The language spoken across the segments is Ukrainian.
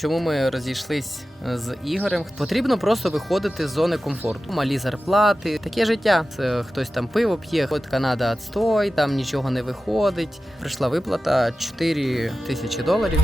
чому ми розійшлись з Ігорем. Потрібно просто виходити з зони комфорту. Малі зарплати, таке життя. Це хтось там пиво п'є, от Канада отстой, там нічого не виходить. Прийшла виплата 4 тисячі доларів.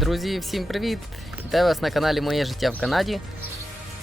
Друзі, всім привіт! Вітаю вас на каналі Моє життя в Канаді.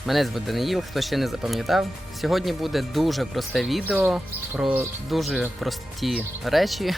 Мене звуть Даниїл, хто ще не запам'ятав. Сьогодні буде дуже просте відео про дуже прості речі.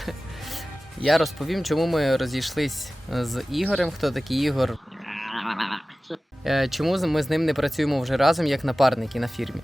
Я розповім, чому ми розійшлись з Ігорем. Хто такий Ігор? Е, Чому ми з ним не працюємо вже разом як напарники на фірмі?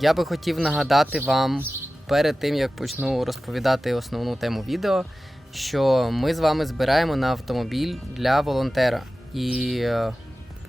Я би хотів нагадати вам перед тим, як почну розповідати основну тему відео, що ми з вами збираємо на автомобіль для волонтера. І е,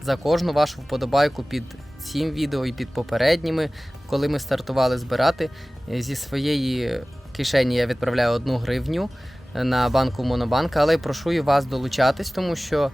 за кожну вашу вподобайку під цим відео і під попередніми, коли ми стартували збирати, е, зі своєї кишені я відправляю одну гривню е, на банку Монобанка, але прошу вас долучатись, тому що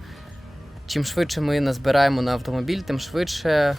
чим швидше ми назбираємо на автомобіль, тим швидше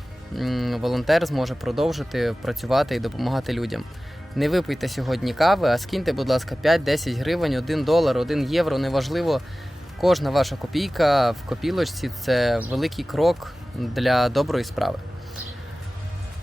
волонтер зможе продовжити працювати і допомагати людям. Не випийте сьогодні кави, а скиньте, будь ласка, 5-10 гривень, 1 долар, 1 євро, неважливо. Кожна ваша копійка в копілочці це великий крок для доброї справи.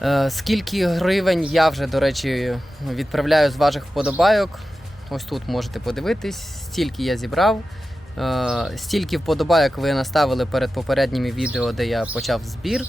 Е, Скільки гривень я вже, до речі, відправляю з ваших вподобайок. Ось тут можете подивитись, стільки я зібрав. Е, Стільки вподобайок ви наставили перед попередніми відео, де я почав збір.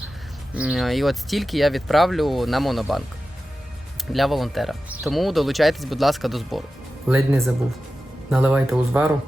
І от стільки я відправлю на Монобанк для волонтера. Тому долучайтесь, будь ласка, до збору. Ледь не забув. Наливайте узвару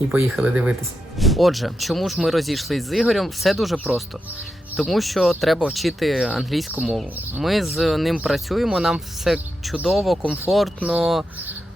і поїхали дивитись. Отже, чому ж ми розійшлись з Ігорем? Все дуже просто. Тому що треба вчити англійську мову. Ми з ним працюємо, нам все чудово, комфортно,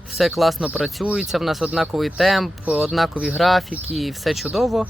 все класно працюється. В нас однаковий темп, однакові графіки, все чудово.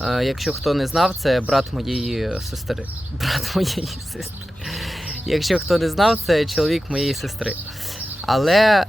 Е, Якщо хто не знав, це брат моєї сестри. Брат моєї сестри. Якщо хто не знав, це чоловік моєї сестри. Але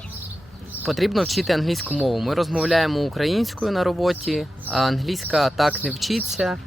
потрібно вчити англійську мову. Ми розмовляємо українською на роботі, а англійська так не вчиться,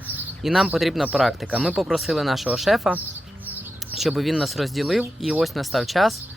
і нам потрібна практика. Ми попросили нашого шефа, щоб він нас розділив, і ось настав час.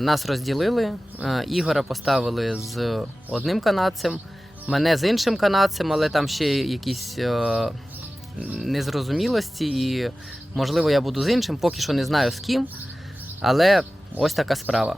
Нас розділили. Ігора поставили з одним канадцем, мене з іншим канадцем, але там ще якісь е, незрозумілості, і можливо я буду з іншим, поки що не знаю з ким. Але ось така справа.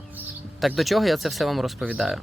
Так до чого я це все вам розповідаю?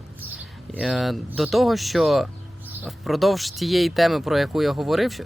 Е, До того, що впродовж тієї теми, про яку я говорив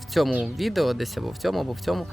в цьому відео, десь або в цьому, або в цьому,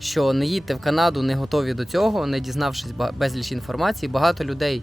що не їдьте в Канаду, не готові до цього, не дізнавшись безліч інформації, багато людей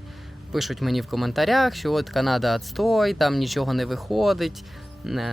пишуть мені в коментарях, що от Канада отстой, там нічого не виходить,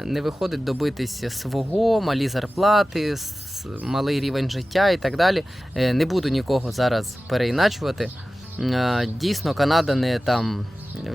не виходить добитись свого, малі зарплати, малий рівень життя і так далі. Е, Не буду нікого зараз переіначувати. Е, Дійсно, Канада не там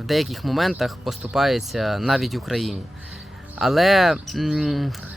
в деяких моментах поступається навіть Україні. Але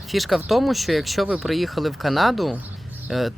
фішка в тому, що якщо ви приїхали в Канаду,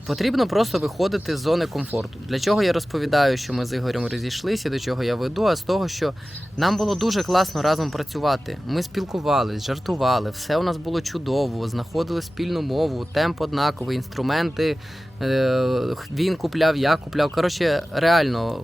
потрібно просто виходити з зони комфорту. Для чого я розповідаю, що ми з Ігорем розійшлися, до чого я веду, а з того, що нам було дуже класно разом працювати. Ми спілкувались, жартували, все у нас було чудово, знаходили спільну мову, темп однаковий, інструменти. е, Він купляв, я купляв. Коротше, реально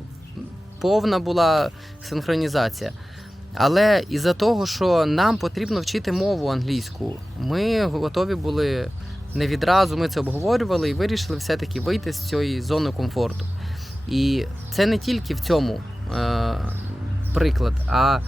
повна була синхронізація. Але із-за того, що нам потрібно вчити мову англійську, ми готові були не відразу, ми це обговорювали і вирішили все-таки вийти з цієї зони комфорту. І це не тільки в цьому е, приклад, а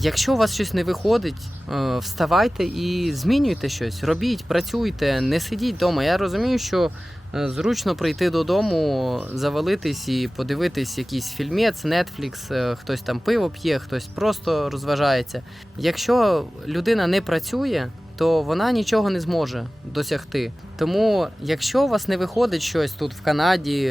якщо у вас щось не виходить, е, вставайте і змінюйте щось, робіть, працюйте, не сидіть вдома. Я розумію, що е, зручно прийти додому, завалитись і подивитись якийсь фільмець, Netflix, е, хтось там пиво п'є, хтось просто розважається. Якщо людина не працює, то вона нічого не зможе досягти. Тому, якщо у вас не виходить щось тут в Канаді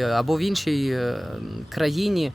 або в іншій е, країні,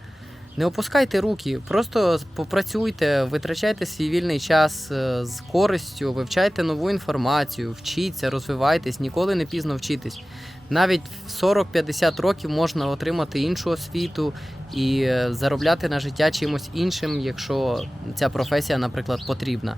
не опускайте руки, просто попрацюйте, витрачайте свій вільний час е, з користю, вивчайте нову інформацію, вчіться, розвивайтесь, ніколи не пізно вчитись. Навіть в 40-50 років можна отримати іншу освіту і е, заробляти на життя чимось іншим, якщо ця професія, наприклад, потрібна.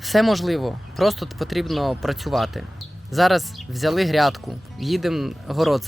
Все можливо, просто потрібно працювати. Зараз взяли грядку, їдемо город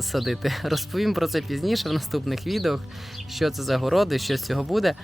садити. Розповім про це пізніше в наступних відео, що це за городи, що з цього буде.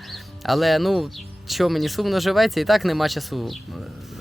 Але ну, що мені сумно живеться, і так нема часу. е,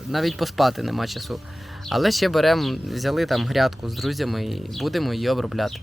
Навіть поспати нема часу. Але ще беремо, взяли там грядку з друзями і будемо її обробляти.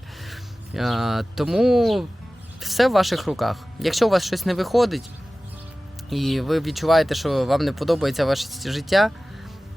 Е, тому все в ваших руках. Якщо у вас щось не виходить, і ви відчуваєте, що вам не подобається ваше життя,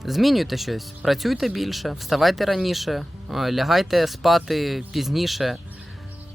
змінюйте щось, працюйте більше, вставайте раніше, е, лягайте спати пізніше,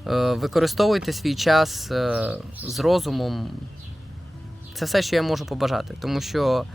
е, використовуйте свій час е, з розумом. Це все, що я можу побажати, тому що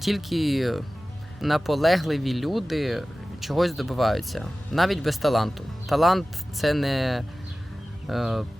тільки наполегливі люди чогось добиваються, навіть без таланту. Талант це не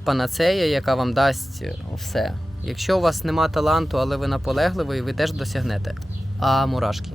панацея, яка вам дасть все. Якщо у вас нема таланту, але ви наполегливий, ви теж досягнете. А мурашки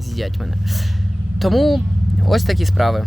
з'їдять мене. Тому ось такі справи.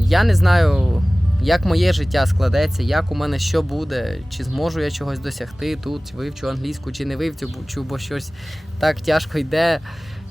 Я не знаю, як моє життя складеться, як у мене що буде, чи зможу я чогось досягти тут, вивчу англійську, чи не вивчу, бо- щось так тяжко йде.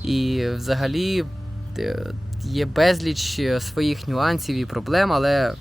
І взагалі е, є безліч е, своїх нюансів і проблем, але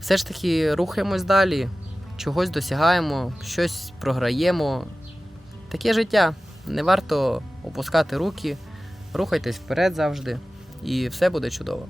все ж таки рухаємось далі, чогось досягаємо, щось програємо. Таке життя. Не варто опускати руки, рухайтесь вперед завжди, і все буде чудово.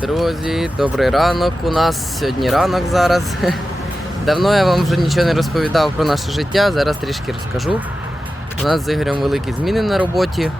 Друзі, добрий ранок. У нас сьогодні ранок зараз. Давно я вам вже нічого не розповідав про наше життя, зараз трішки розкажу. У нас з Ігорем великі зміни на роботі.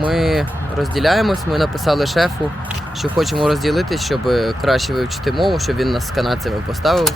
Ми розділяємось, ми написали шефу, що хочемо розділитись, щоб краще вивчити мову, щоб він нас з канадцями поставив.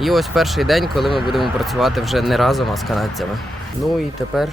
І ось перший день, коли ми будемо працювати вже не разом, а з канадцями. Ну і тепер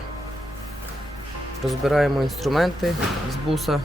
розбираємо інструменти з буса.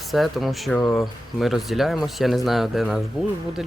Все, тому що ми розділяємось. Я не знаю, де наш бус буде,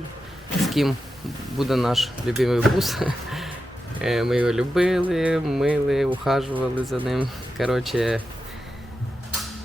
з ким буде наш любимий бус. Е, Ми його любили, мили, ухажували за ним. Коротше,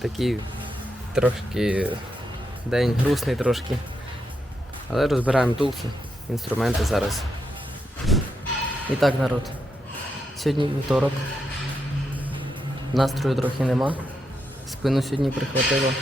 такий трошки день грустний трошки. Але розбираємо тулки, інструменти зараз. І так, народ. Сьогодні вівторок. Настрою трохи нема. Спину сьогодні прихватило.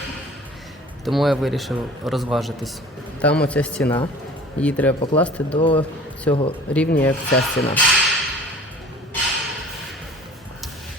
Тому я вирішив розважитись. Там оця стіна. Її треба покласти до цього рівня, як ця стіна.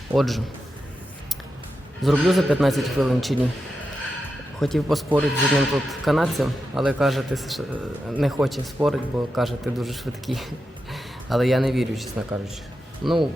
Отже, зроблю за 15 хвилин чи ні. Хотів поспорити з одним тут канадцем, але каже, ти не хоче спорити, бо каже, ти дуже швидкий. Але я не вірю, чесно кажучи. Ну,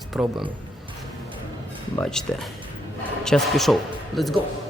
спробуємо. Бачите. Час пішов. Let's go!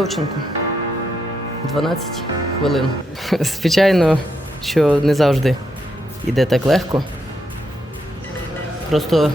Готовченко. 12 хвилин. Звичайно, що не завжди йде так легко. Просто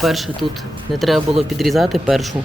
перше тут не треба було підрізати першу,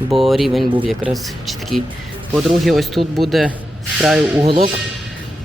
бо рівень був якраз чіткий. По-друге, ось тут буде з краю уголок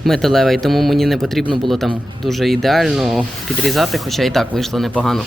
металевий, тому мені не потрібно було там дуже ідеально підрізати, хоча і так вийшло непогано.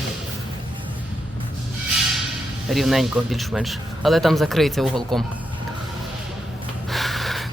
Рівненько, більш-менш. Але там закриється уголком.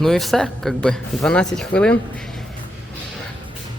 Ну і все, як би. 12 хвилин.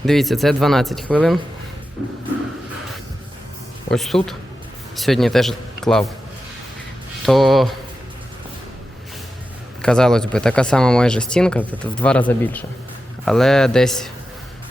Дивіться, це 12 хвилин. Ось тут. Сьогодні теж клав. То, казалось би, така сама майже стінка, в два рази більше. Але десь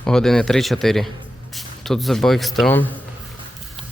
години 3-4. Тут з обох сторон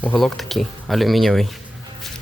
уголок такий алюмінієвий.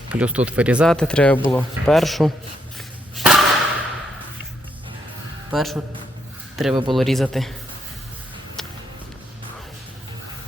Плюс тут вирізати треба було першу. Першу треба було різати.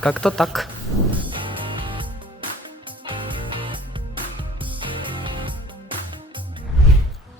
Як-то так.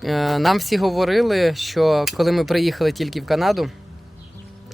Е, Нам всі говорили, що коли ми приїхали тільки в Канаду,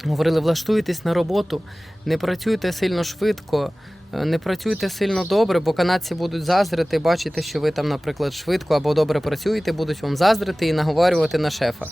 говорили, влаштуйтесь на роботу, не працюйте сильно швидко, Е, Не працюйте сильно добре, бо канадці будуть заздрити, бачити, що ви там, наприклад, швидко або добре працюєте, будуть вам заздрити і наговорювати на шефа.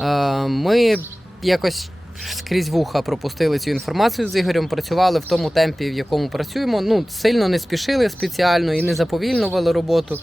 Е, Ми якось скрізь вуха пропустили цю інформацію з Ігорем, працювали в тому темпі, в якому працюємо. Ну, сильно не спішили спеціально і не заповільнювали роботу.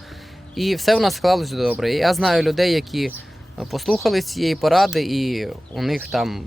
І все в нас склалося добре. Я знаю людей, які послухали цієї поради, і у них там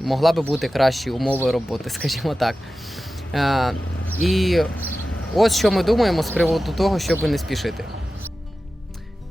могла би бути кращі умови роботи, скажімо так. Е, І ось що ми думаємо з приводу того, щоб не спішити.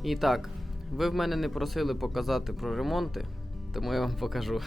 І так, ви в мене не просили показати про ремонти, тому я вам покажу.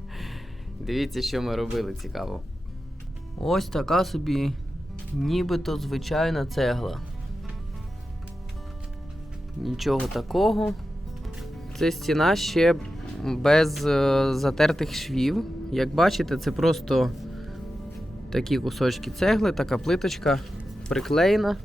Дивіться, що ми робили цікаво. Ось така собі нібито звичайна цегла. Нічого такого. Це стіна ще без е, затертих швів. Як бачите, це просто такі кусочки цегли, така плиточка приклеєна.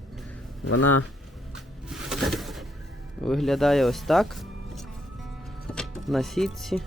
Вона виглядає ось так. На сітці.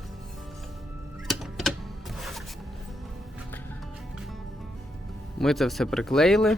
Ми це все приклеїли.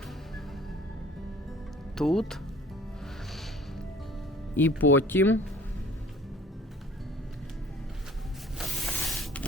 Тут. І потім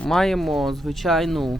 маємо звичайну,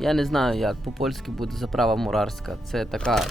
я не знаю як, по-польськи буде заправа мурарська. Це така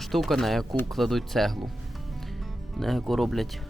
штука, на яку кладуть цеглу, на яку роблять.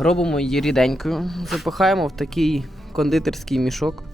Робимо її ріденькою, запихаємо в такий кондитерський мішок.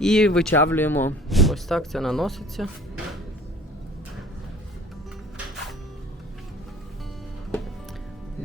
І вичавлюємо. Ось так це наноситься.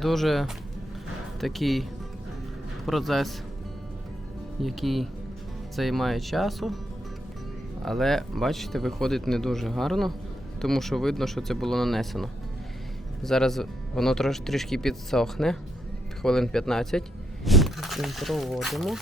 Дуже такий процес, який займає часу. Але бачите, виходить не дуже гарно, тому що видно, що це було нанесено. Зараз воно трош, трішки підсохне, хвилин 15. Цим проводимо.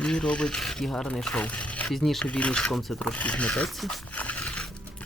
І робить такий гарний шоу. Пізніше віничком це трошки змететься.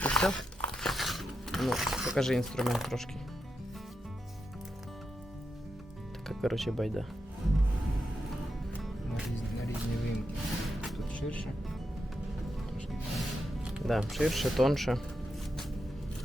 Все. Ну, покажи інструмент трошки. Така, коротше, байда. Ширше. Трошки. Да, ширше, тонше.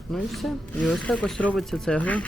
Ну і все. І ось так ось робиться цегла.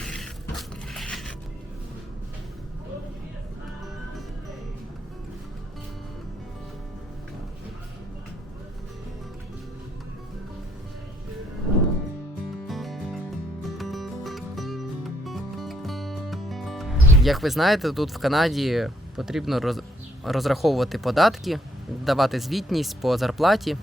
Як ви знаєте, тут в Канаді потрібно роз- розраховувати податки, давати звітність по зарплаті.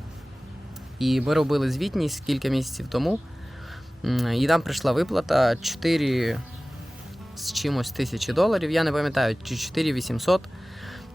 І ми робили звітність кілька місяців тому. І нам прийшла виплата 4 з чимось тисячі доларів. Я не пам'ятаю, чи 4 800.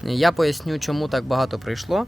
Я поясню, чому так багато прийшло.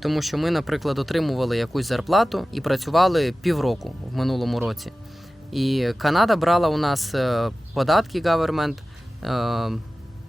Тому що ми, наприклад, отримували якусь зарплату і працювали півроку в минулому році. І Канада брала у нас е, податки government е,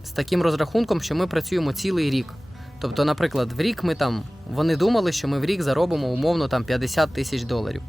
з таким розрахунком, що ми працюємо цілий рік. Тобто, наприклад, в рік ми там вони думали, що ми в рік заробимо умовно там 50 тисяч доларів.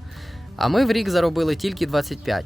А ми в рік заробили тільки 25.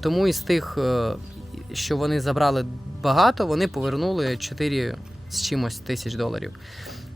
Тому із тих, е, що вони забрали багато, вони повернули 4 з чимось тисяч доларів.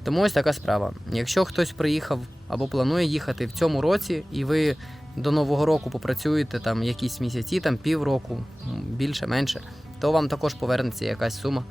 Тому ось така справа. Якщо хтось приїхав або планує їхати в цьому році, і ви до Нового року попрацюєте там якісь місяці, там півроку, більше, менше, то вам також повернеться якась сума.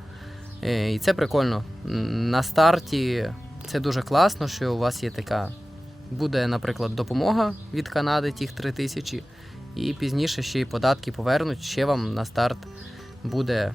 Е, І це прикольно. На старті це дуже класно, що у вас є така. Буде, наприклад, допомога від Канади, тих 3 тисячі, і пізніше ще й податки повернуть, ще вам на старт буде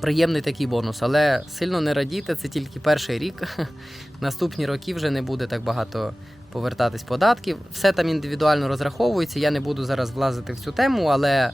приємний такий бонус. Але сильно не радійте, це тільки перший рік. Наступні роки вже не буде так багато повертатись податків. Все там індивідуально розраховується. Я не буду зараз влазити в цю тему, але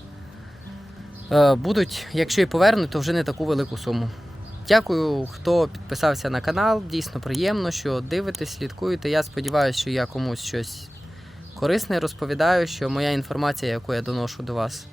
будуть, якщо і повернуть, то вже не таку велику суму. Дякую, хто підписався на канал. Дійсно приємно, що дивитесь, слідкуєте. Я сподіваюся, що я комусь щось корисне розповідаю, що моя інформація, яку я доношу до вас,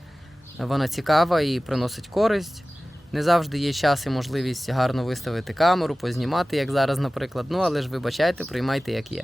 вона цікава і приносить користь. Не завжди є час і можливість гарно виставити камеру, познімати, як зараз, наприклад. Ну, але ж вибачайте, приймайте як є.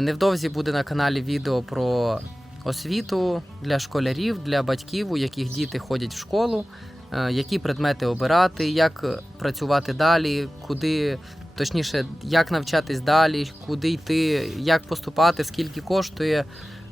Невдовзі буде на каналі відео про освіту для школярів, для батьків, у яких діти ходять в школу, е, які предмети обирати, як працювати далі, куди, точніше, як навчатись далі, куди йти, як поступати, скільки коштує.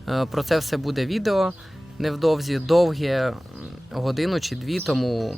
Е, Про це все буде відео невдовзі, довге годину чи дві. Тому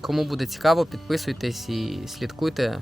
кому буде цікаво, підписуйтесь і слідкуйте.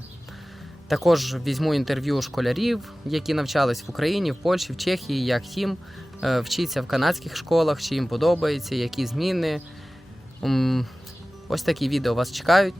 Також візьму інтерв'ю школярів, які навчались в Україні, в Польщі, в Чехії, як їм вчиться в канадських школах, чи їм подобається, які зміни. Ось такі відео вас чекають.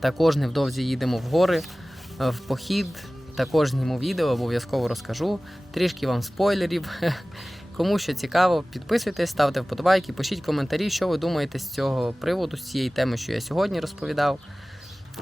Також невдовзі їдемо в гори, е, в похід. Також зніму відео, обов'язково розкажу. Трішки вам спойлерів. Кому що цікаво, підписуйтесь, ставте вподобайки, пишіть коментарі, що ви думаєте з цього приводу, з цієї теми, що я сьогодні розповідав.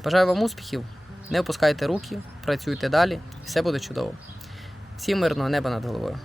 Бажаю вам успіхів, не опускайте руки, працюйте далі, і все буде чудово. Всім мирного неба над головою.